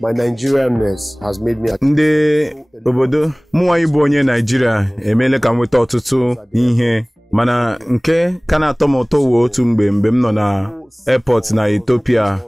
My Nigerianness has made ndị obodo mụnwa ịbụ onye naijiria emeela ka m nweta ọtụtụ ihe. Mana nke ka na-atọ m ụtọ wee otu mgbe mgbe m nọ na airport na ethiopia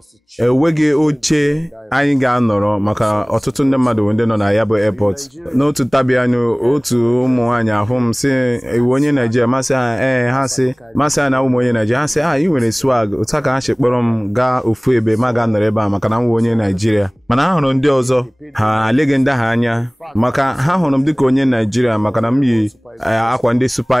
enweghị oche anyị ga-anọrọ maka ọtụtụ ndị mmadụ ndị nọ na ya bụ airport. N'otu tabi anya otu ụmụ nwaanyị ahụ m sị iwu onye naijiria masị ha ee ha sị masị ha na ụmụ onye naijiria ha sị a ị nwere swag otu a ka ha si kpọrọ m gaa ofu ebe ma ga nọrọ ebe a maka na m wụ onye naijiria mana ha hụrụ ndị ọzọ ha aleghị ndị ha anya maka ha hụrụ m dịka onye naijiria maka na m yi akwa ndị super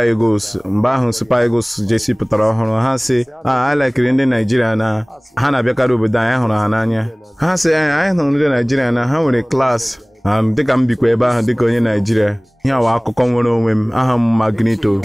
eagles. Mgbe ahụ super eagles jesi pụtara ọhụrụ. Ha sị a alakiri ndị naijiria na ha na-abịakarị obodo anyị hụrụ ha n'anya. Ha sị "Ee, anyị hụrụ ndị naijiria na ha nwere klaasị um, dịka m bikwa ebe ahụ dịka onye naijiria ihe awa akụkọ nwere onwe m aha m magnito